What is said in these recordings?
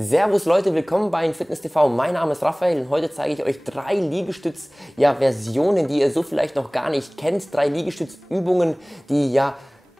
Servus Leute, willkommen bei Fitness TV. Mein Name ist Raphael und heute zeige ich euch drei Liegestütz-Versionen, ja, die ihr so vielleicht noch gar nicht kennt. Drei Liegestützübungen, die ja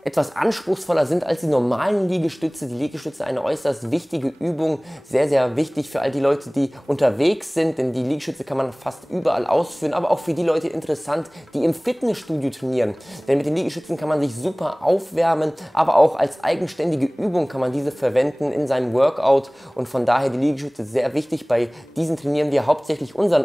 etwas anspruchsvoller sind als die normalen Liegestütze. Die Liegestütze eine äußerst wichtige Übung, sehr, sehr wichtig für all die Leute, die unterwegs sind, denn die Liegestütze kann man fast überall ausführen, aber auch für die Leute interessant, die im Fitnessstudio trainieren. Denn mit den Liegestützen kann man sich super aufwärmen, aber auch als eigenständige Übung kann man diese verwenden in seinem Workout und von daher die Liegestütze sehr wichtig. Bei diesen trainieren wir hauptsächlich unseren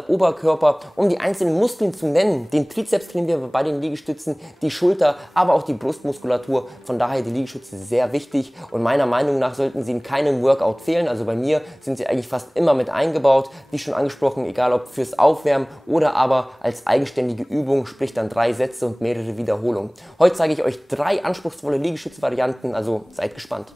Oberkörper, um die einzelnen Muskeln zu nennen. Den Trizeps trainieren wir bei den Liegestützen, die Schulter, aber auch die Brustmuskulatur Muskulatur. Von daher die Liegestütze sehr wichtig und meiner Meinung nach sollten sie in keinem Workout fehlen. Also bei mir sind sie eigentlich fast immer mit eingebaut. Wie schon angesprochen, egal ob fürs Aufwärmen oder aber als eigenständige Übung, sprich dann drei Sätze und mehrere Wiederholungen. Heute zeige ich euch drei anspruchsvolle Liegestützvarianten, also seid gespannt.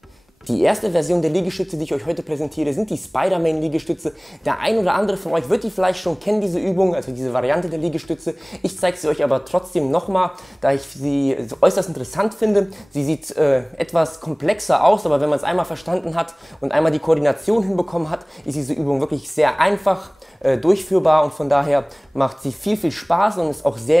Die erste Version der Liegestütze, die ich euch heute präsentiere, sind die Spider-Man-Liegestütze. Der ein oder andere von euch wird die vielleicht schon kennen, diese Übung, also diese Variante der Liegestütze. Ich zeige sie euch aber trotzdem nochmal, da ich sie äußerst interessant finde. Sie sieht äh, etwas komplexer aus, aber wenn man es einmal verstanden hat und einmal die Koordination hinbekommen hat, ist diese Übung wirklich sehr einfach äh, durchführbar und von daher macht sie viel, viel Spaß und ist auch sehr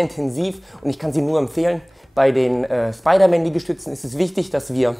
intensiv und ich kann sie nur empfehlen. Bei den äh, Spider-Man-Liegestützen ist es wichtig, dass wir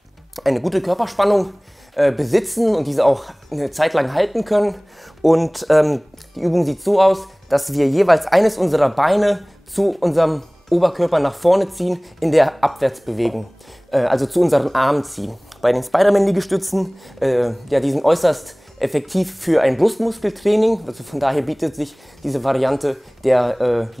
eine gute Körperspannung äh, besitzen und diese auch eine Zeit lang halten können. Und ähm, die Übung sieht so aus, dass wir jeweils eines unserer Beine zu unserem Oberkörper nach vorne ziehen in der Abwärtsbewegung, äh, also zu unseren Armen ziehen. Bei den Spider-Man-Liegestützen, äh, ja, die sind äußerst effektiv für ein Brustmuskeltraining. Also von daher bietet sich diese Variante der äh,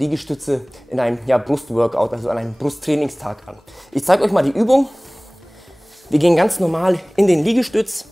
Liegestütze in einem ja, Brustworkout, also an einem Brusttrainingstag an. Ich zeige euch mal die Übung. Wir gehen ganz normal in den Liegestütz.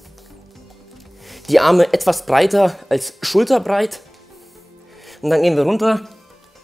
Die Arme etwas breiter als schulterbreit. Und dann gehen wir runter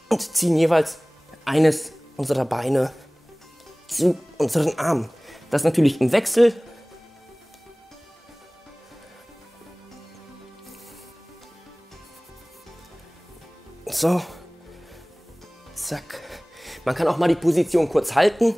und ziehen jeweils eines unserer Beine zu unseren Armen. Das natürlich im Wechsel. So. Zack. Man kann auch mal die Position kurz halten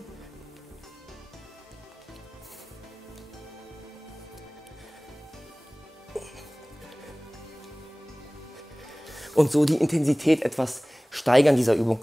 und so die Intensität etwas steigern dieser Übung.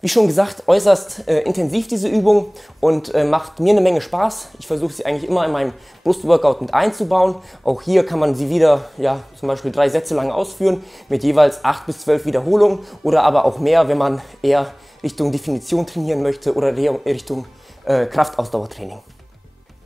Wie schon gesagt, äußerst äh, intensiv diese Übung und äh, macht mir eine Menge Spaß. Ich versuche sie eigentlich immer in meinem Brustworkout mit einzubauen. Auch hier kann man sie wieder, ja, zum Beispiel drei Sätze lang ausführen mit jeweils acht bis zwölf Wiederholungen oder aber auch mehr, wenn man eher Richtung Definition trainieren möchte oder Richtung äh, Kraftausdauertraining.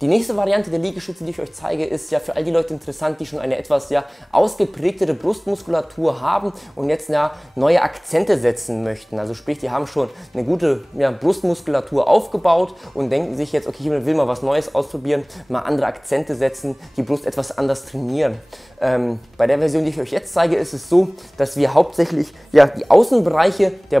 Die nächste Variante der Liegestütze, die ich euch zeige, ist ja für all die Leute interessant, die schon eine etwas ja, ausgeprägtere Brustmuskulatur haben und jetzt ja, neue Akzente setzen möchten. Also sprich, die haben schon eine gute ja, Brustmuskulatur aufgebaut und denken sich jetzt, okay, ich will mal was Neues ausprobieren, mal andere Akzente setzen, die Brust etwas anders trainieren. Ähm, bei der Version, die ich euch jetzt zeige, ist es so, dass wir hauptsächlich ja, die Außenbereiche der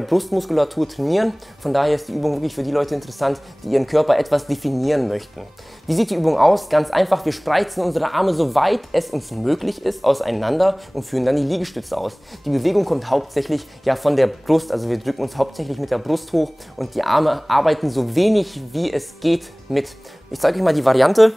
Brustmuskulatur trainieren. Von daher ist die Übung wirklich für die Leute interessant, die ihren Körper etwas definieren möchten. Wie sieht die Übung aus? Ganz einfach, wir spreizen unsere Arme so weit es uns möglich ist auseinander und führen dann die Liegestütze aus. Die Bewegung kommt hauptsächlich ja von der Brust, also wir drücken uns hauptsächlich mit der Brust hoch und die Arme arbeiten so wenig wie es geht mit. Ich zeige euch mal die Variante.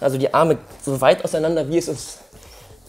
Also die Arme so weit auseinander, wie es uns,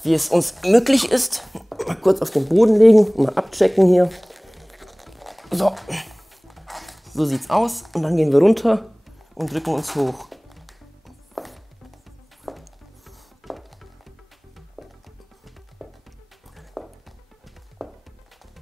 wie es uns möglich ist. Mal kurz auf den Boden legen, mal abchecken hier. So, so sieht's aus und dann gehen wir runter und drücken uns hoch.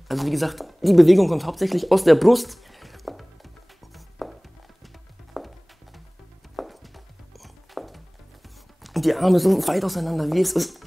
Also wie gesagt, die Bewegung kommt hauptsächlich aus der Brust. Und die Arme so weit auseinander, wie es, ist,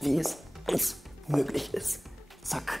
wie es uns möglich ist. Zack.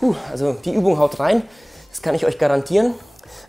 Puh, also die Übung haut rein, das kann ich euch garantieren.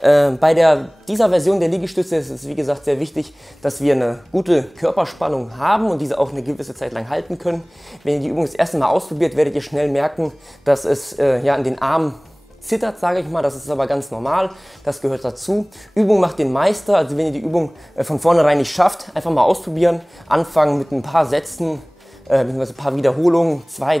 Äh, bei der, dieser Version der Liegestütze ist es wie gesagt sehr wichtig, dass wir eine gute Körperspannung haben und diese auch eine gewisse Zeit lang halten können. Wenn ihr die Übung das erste Mal ausprobiert, werdet ihr schnell merken, dass es äh, ja in den Armen zittert, sage ich mal. Das ist aber ganz normal. Das gehört dazu. Übung macht den Meister. Also wenn ihr die Übung äh, von vornherein nicht schafft, einfach mal ausprobieren. Anfangen mit ein paar Sätzen, äh, ein paar Wiederholungen, zwei,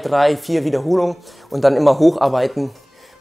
drei, vier Wiederholungen und dann immer hocharbeiten.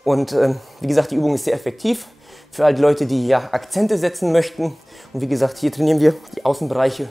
Und äh, wie gesagt, die Übung ist sehr effektiv für all die Leute, die ja Akzente setzen möchten. Und wie gesagt, hier trainieren wir die Außenbereiche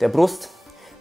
der Brust.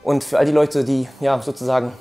Und für all die Leute, die ja sozusagen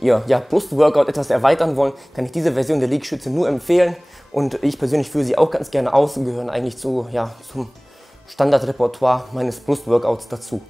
ihr ja, Brustworkout etwas erweitern wollen, kann ich diese Version der Liegestütze nur empfehlen. Und ich persönlich führe sie auch ganz gerne aus und gehören eigentlich zu, ja, zum Standardrepertoire meines Brustworkouts dazu.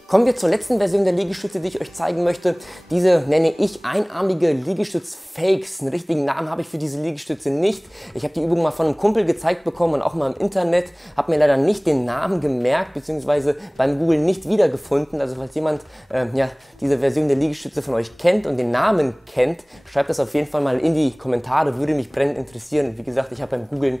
Kommen wir zur letzten Version der Liegestütze, die ich euch zeigen möchte. Diese nenne ich einarmige Liegestütz-Fakes. Einen richtigen Namen habe ich für diese Liegestütze nicht. Ich habe die Übung mal von einem Kumpel gezeigt bekommen und auch mal im Internet. Habe mir leider nicht den Namen gemerkt, beziehungsweise beim Google nicht wiedergefunden. Also falls jemand äh, ja, diese Version der Liegestütze von euch kennt und den Namen kennt, schreibt das auf jeden Fall mal in die Kommentare. Würde mich brennend interessieren. Wie gesagt, ich habe beim Googlen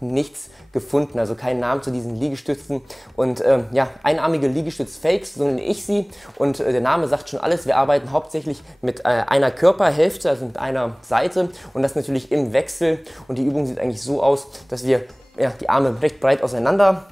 nichts gefunden, also keinen Namen zu diesen Liegestützen. Und äh, ja, einarmige Liegestütz-Fakes, so nenne ich sie. Und äh, der Name sagt schon alles. Wir arbeiten hauptsächlich mit äh, einer Körperhälfte, also mit einer Seite und das natürlich im Wechsel. Und die Übung sieht eigentlich so aus, dass wir ja, die Arme recht breit auseinander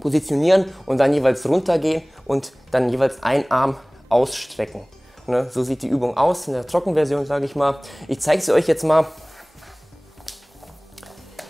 positionieren und dann jeweils runtergehen und dann jeweils einen Arm ausstrecken. Ne? So sieht die Übung aus in der Trockenversion, sage ich mal. Ich zeige sie euch jetzt mal.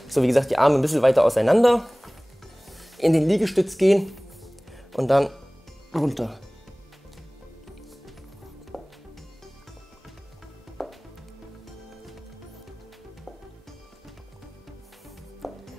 So, wie gesagt, die Arme ein bisschen weiter auseinander, in den Liegestütz gehen und dann runter.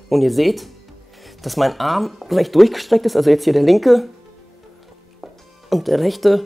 Und ihr seht, dass mein Arm leicht durchgestreckt ist, also jetzt hier der linke und der rechte,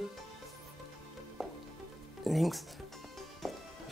links,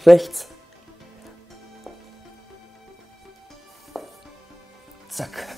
rechts, zack.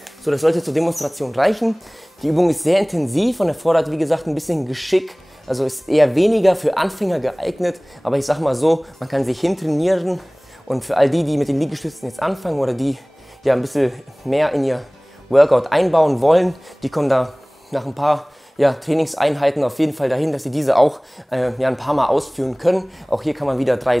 So, das sollte zur Demonstration reichen. Die Übung ist sehr intensiv und erfordert, wie gesagt, ein bisschen Geschick. Also ist eher weniger für Anfänger geeignet, aber ich sag mal so, man kann sich hintrainieren und für all die, die mit den Liegestützen jetzt anfangen oder die ja ein bisschen mehr in ihr Workout einbauen wollen, die kommen da nach ein paar ja, Trainingseinheiten auf jeden Fall dahin, dass sie diese auch äh, ja, ein paar Mal ausführen können. Auch hier kann man wieder drei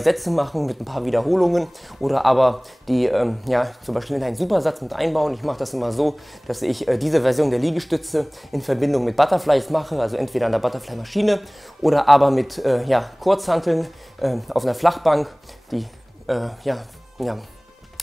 Sätze machen mit ein paar Wiederholungen oder aber die ähm, ja, zum Beispiel in einen Supersatz mit einbauen. Ich mache das immer so, dass ich äh, diese Version der Liegestütze in Verbindung mit Butterflies mache, also entweder an der Butterfly-Maschine oder aber mit äh, ja, Kurzhanteln äh, auf einer Flachbank, die äh, ja, ja,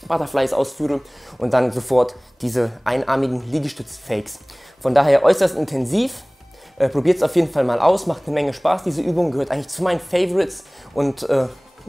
Butterflies ausführe und dann sofort diese einarmigen Liegestütz-Fakes. Von daher äußerst intensiv. Äh, Probiert es auf jeden Fall mal aus, macht eine Menge Spaß. Diese Übung gehört eigentlich zu meinen Favorites und äh,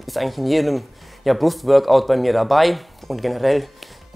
ist eigentlich in jedem ja, Brustworkout bei mir dabei und generell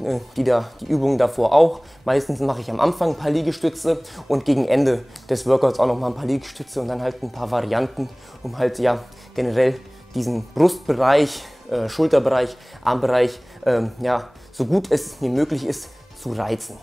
äh, die, da, die Übungen davor auch. Meistens mache ich am Anfang ein paar Liegestütze und gegen Ende des Workouts auch noch mal ein paar Liegestütze und dann halt ein paar Varianten, um halt ja generell diesen Brustbereich, äh, Schulterbereich, Armbereich ähm, ja, so gut es mir möglich ist zu reizen.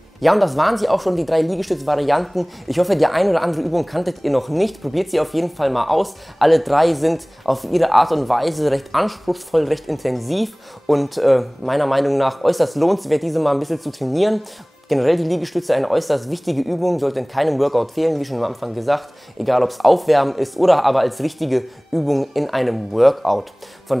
Ja, und das waren sie auch schon, die drei Liegestütz-Varianten. Ich hoffe, die eine oder andere Übung kanntet ihr noch nicht. Probiert sie auf jeden Fall mal aus. Alle drei sind auf ihre Art und Weise recht anspruchsvoll, recht intensiv und äh, meiner Meinung nach äußerst lohnenswert, diese mal ein bisschen zu trainieren. Generell die Liegestütze eine äußerst wichtige Übung, sollte in keinem Workout fehlen, wie schon am Anfang gesagt, egal ob es Aufwärmen ist oder aber als richtige Übung in einem Workout. Von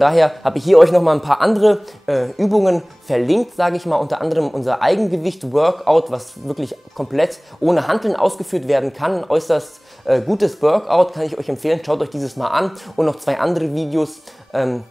daher habe ich hier euch nochmal ein paar andere äh, Übungen verlinkt, sage ich mal, unter anderem unser Eigengewicht-Workout, was wirklich komplett ohne Handeln ausgeführt werden kann, äußerst äh, gutes Workout, kann ich euch empfehlen, schaut euch dieses mal an und noch zwei andere Videos. Ähm,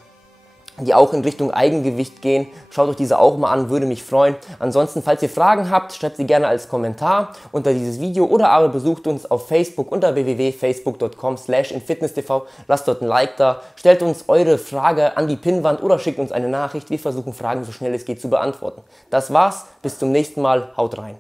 die auch in Richtung Eigengewicht gehen. Schaut euch diese auch mal an, würde mich freuen. Ansonsten, falls ihr Fragen habt, schreibt sie gerne als Kommentar unter dieses Video oder aber besucht uns auf Facebook unter www.facebook.com slash infitnesstv. Lasst dort ein Like da, stellt uns eure Frage an die Pinnwand oder schickt uns eine Nachricht. Wir versuchen Fragen so schnell es geht zu beantworten. Das war's, bis zum nächsten Mal, haut rein.